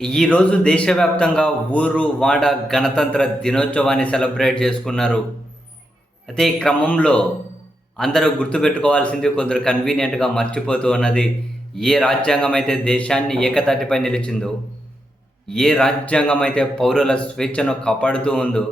ఈరోజు దేశవ్యాప్తంగా ఊరు వాడ గణతంత్ర దినోత్సవాన్ని సెలబ్రేట్ చేసుకున్నారు. అయితే ఈ క్రమంలో అందరూ గుర్తుపెట్టుకోవాల్సింది కొందరు కన్వీనియంట్గా మర్చిపోతూ ఉన్నది. ఏ రాజ్యాంగం అయితే దేశాన్ని ఏకతాటిపై నిలిచిందో ఏ రాజ్యాంగం అయితే పౌరుల స్వేచ్ఛను కాపాడుతూ ఉందో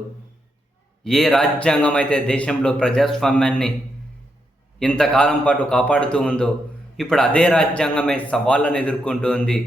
ఏ రాజ్యాంగం అయితే దేశంలో ప్రజాస్వామ్యాన్ని ఇంతకాలం పాటు కాపాడుతూ ఉందో ఇప్పుడు అదే రాజ్యాంగమే సవాళ్ళను ఎదుర్కొంటూ ఉంది.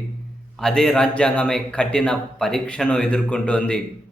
అదే రాజ్యాంగమే కఠిన పరీక్షను ఎదుర్కొంటోంది.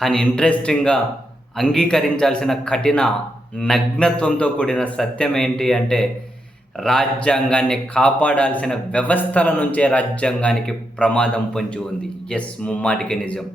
కానీ ఇంట్రెస్టింగ్గా అంగీకరించాల్సిన కఠిన నగ్నత్వంతో కూడిన సత్యం ఏంటి అంటే రాజ్యాంగాన్ని కాపాడాల్సిన వ్యవస్థల నుంచే రాజ్యాంగానికి ప్రమాదం పొంచి ఉంది. ఎస్ ముమ్మాటికి నిజం.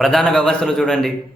ప్రధాన వ్యవస్థలు చూడండి.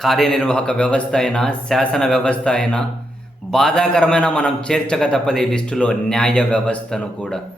కార్యనిర్వాహక వ్యవస్థ అయినా శాసన వ్యవస్థ అయినా బాధాకరమైన మనం చేర్చక తప్పది ఈ లిస్టులో న్యాయ వ్యవస్థను కూడా.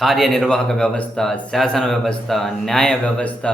కార్యనిర్వాహక వ్యవస్థ శాసన వ్యవస్థ న్యాయ వ్యవస్థ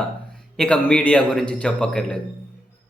ఇక మీడియా గురించి చెప్పక్కర్లేదు.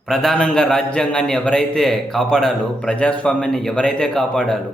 ప్రధానంగా రాజ్యాంగాన్ని ఎవరైతే కాపాడాలో ప్రజాస్వామ్యాన్ని ఎవరైతే కాపాడాలో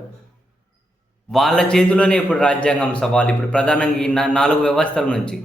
వాళ్ళ చేతిలోనే ఇప్పుడు రాజ్యాంగం సవాల్. ఇప్పుడు ప్రధానంగా ఈ నాలుగు వ్యవస్థల నుంచి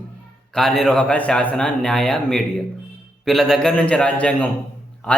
కార్యనిర్వాహక శాసన న్యాయ మీడియా. వీళ్ళ దగ్గర నుంచి రాజ్యాంగం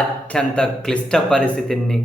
అత్యంత క్లిష్ట పరిస్థితిని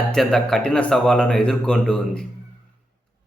అత్యంత కఠిన సవాళ్ళను ఎదుర్కొంటూ ఉంది.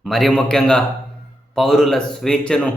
మరీ ముఖ్యంగా పౌరుల స్వేచ్ఛను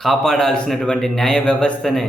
కాపాడాల్సినటువంటి న్యాయ వ్యవస్థనే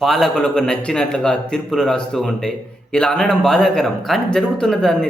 పాలకులకు నచ్చినట్లుగా తీర్పులు రాస్తూ ఉంటే ఇలా అనడం బాధాకరం. కానీ జరుగుతున్న దాన్ని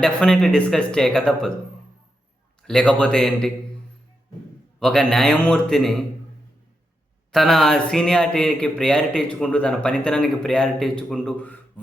డెఫినెట్లీ డిస్కస్ చేయక తప్పదు. లేకపోతే ఏంటి? ఒక న్యాయమూర్తిని తన సీనియారిటీకి ప్రయారిటీ ఇచ్చుకుంటూ తన పనితనానికి ప్రయారిటీ ఇచ్చుకుంటూ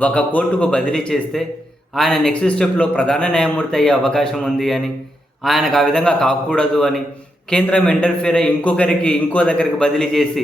ఒక కోర్టుకు బదిలీ చేస్తే ఆయన నెక్స్ట్ స్టెప్లో ప్రధాన న్యాయమూర్తి అయ్యే అవకాశం ఉంది అని ఆయనకు ఆ విధంగా కాకూడదు అని కేంద్రం ఇంటర్ఫియర్ అయ్యి ఇంకొకరికి ఇంకో దగ్గరికి బదిలీ చేసి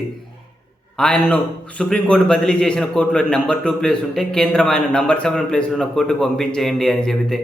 ఆయన్ను సుప్రీంకోర్టు బదిలీ చేసిన కోర్టులో నెంబర్ టూ ప్లేస్ ఉంటే కేంద్రం ఆయన నెంబర్ సెవెన్ ప్లేస్లో ఉన్న కోర్టుకు పంపించేయండి అని చెబితే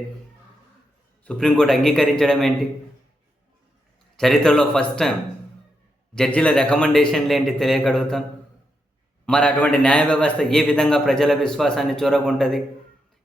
సుప్రీంకోర్టు అంగీకరించడం ఏంటి? చరిత్రలో ఫస్ట్ టైం జడ్జిల రికమెండేషన్లు ఏంటి తెలియగలుగుతాం మరి అటువంటి న్యాయ వ్యవస్థ ఏ విధంగా ప్రజల విశ్వాసాన్ని చూరగుంటుంది?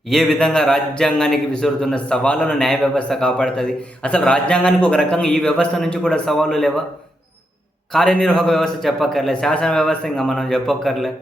ఏ విధంగా రాజ్యాంగానికి విసురుతున్న సవాళ్ళను న్యాయ వ్యవస్థ కాపాడుతుంది? అసలు రాజ్యాంగానికి ఒక రకంగా ఈ వ్యవస్థ నుంచి కూడా సవాళ్ళు లేవా? కార్యనిర్వాహక వ్యవస్థ చెప్పక్కర్లే శాసన వ్యవస్థ ఇంకా మనం చెప్పక్కర్లే.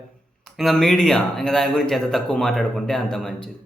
ఇంకా మీడియా ఇంకా దాని గురించి ఎంత తక్కువ మాట్లాడుకుంటే అంత మంచిది.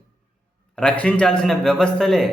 రక్షించాల్సిన వ్యవస్థలే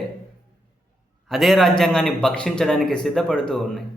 అదే రాజ్యాంగాన్ని భక్షించడానికి సిద్ధపడుతూ ఉన్నాయి.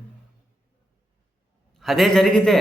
అదే జరిగితే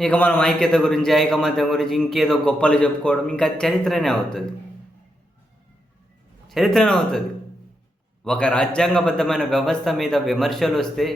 ఇక మనం ఐక్యత గురించి ఐకమత్యం గురించి ఇంకేదో గొప్పలు చెప్పుకోవడం ఇంకా చరిత్రనే అవుతుంది. చరిత్రనే అవుతుంది. ఒక రాజ్యాంగబద్ధమైన వ్యవస్థ మీద విమర్శలు వస్తే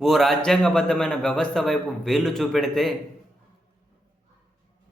ఓ రాజ్యాంగబద్ధమైన వ్యవస్థ వైపు వేళ్ళు చూపెడితే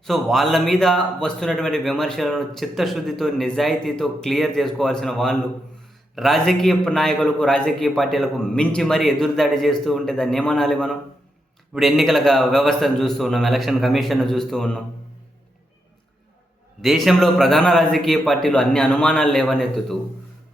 సో వాళ్ళ మీద వస్తున్నటువంటి విమర్శలను చిత్తశుద్ధితో నిజాయితీతో క్లియర్ చేసుకోవాల్సిన వాళ్ళు రాజకీయ నాయకులకు రాజకీయ పార్టీలకు మించి మరీ ఎదురుదాడి చేస్తూ ఉంటే దాన్ని ఏమనాలి మనం? ఇప్పుడు ఎన్నికల వ్యవస్థను చూస్తూ ఉన్నాం ఎలక్షన్ కమిషన్ను చూస్తూ ఉన్నాం. దేశంలో ప్రధాన రాజకీయ పార్టీలు అన్ని అనుమానాలు లేవనెత్తుతూ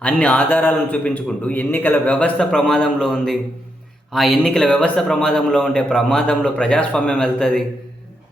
అన్ని ఆధారాలను చూపించుకుంటూ ఎన్నికల వ్యవస్థ ప్రమాదంలో ఉంది. ఆ ఎన్నికల వ్యవస్థ ప్రమాదంలో ఉంటే ప్రమాదంలో ప్రజాస్వామ్యం వెళ్తుంది.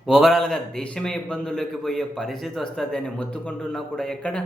ఓవరాల్గా దేశమే ఇబ్బందుల్లోకి పోయే పరిస్థితి వస్తుంది అని మొత్తుకుంటున్నా కూడా ఎక్కడ?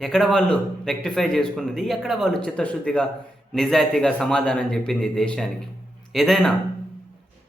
ఎక్కడ వాళ్ళు రెక్టిఫై చేసుకున్నది? ఎక్కడ వాళ్ళు చిత్తశుద్ధిగా నిజాయితీగా సమాధానం చెప్పింది దేశానికి? ఏదైనా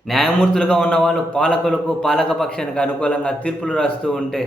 న్యాయమూర్తులుగా ఉన్న వాళ్ళు పాలకులకు పాలక పక్షానికి అనుకూలంగా తీర్పులు రాస్తూ ఉంటే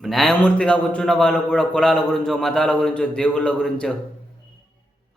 న్యాయమూర్తిగా కూర్చున్న వాళ్ళు కూడా కులాల గురించో మతాల గురించో దేవుళ్ళ గురించో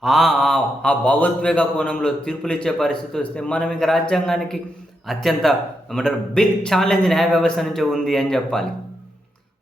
ఆ ఆ- ఆ భావోద్వేగ కోణంలో తీర్పులు ఇచ్చే పరిస్థితి వస్తే మనం ఇక రాజ్యాంగానికి అత్యంత ఏమంటారు బిగ్ ఛాలెంజ్ న్యాయ వ్యవస్థ నుంచి ఉంది అని చెప్పాలి.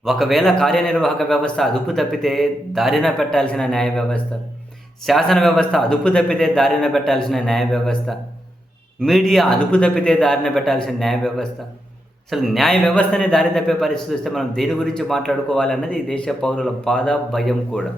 ఒకవేళ కార్యనిర్వాహక వ్యవస్థ అదుపు తప్పితే దారిన పెట్టాల్సిన న్యాయ వ్యవస్థ శాసన వ్యవస్థ అదుపు తప్పితే దారిన పెట్టాల్సిన న్యాయ వ్యవస్థ మీడియా అదుపు తప్పితే దారిన పెట్టాల్సిన న్యాయ వ్యవస్థ. అసలు న్యాయ వ్యవస్థనే దారి తప్పే పరిస్థితి వస్తే మనం దేని గురించి మాట్లాడుకోవాలన్నది దేశ పౌరుల బాధ భయం కూడా.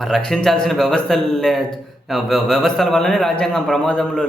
మరి రక్షించాల్సిన వ్యవస్థలే వ్యవస్థల వల్లనే రాజ్యాంగం ప్రమాదంలో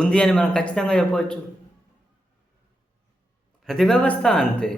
ఉంది అని మనం ఖచ్చితంగా చెప్పవచ్చు. ప్రతి వ్యవస్థ అంతే.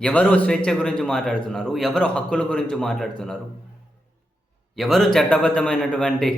ఎవరు స్వేచ్ఛ గురించి మాట్లాడుతున్నారు? ఎవరు హక్కుల గురించి మాట్లాడుతున్నారు? ఎవరు చట్టబద్ధమైనటువంటి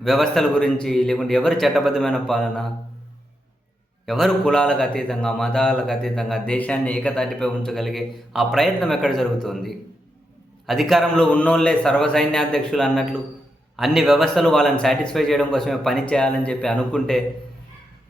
వ్యవస్థల గురించి లేకుంటే ఎవరు చట్టబద్ధమైన పాలన ఎవరు కులాలకు అతీతంగా మతాలకు అతీతంగా దేశాన్ని ఏకతాటిపై ఉంచగలిగే ఆ ప్రయత్నం ఎక్కడ జరుగుతుంది? అధికారంలో ఉన్నోళ్ళే సర్వసైన్యాధ్యక్షులు అన్నట్లు అన్ని వ్యవస్థలు వాళ్ళని సాటిస్ఫై చేయడం కోసమే పని చేయాలని చెప్పి అనుకుంటే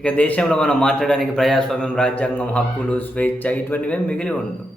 ఇక దేశంలో మనం మాట్లాడడానికి ప్రజాస్వామ్యం రాజ్యాంగం హక్కులు స్వేచ్ఛ ఇటువంటివి మిగిలి ఉండవు.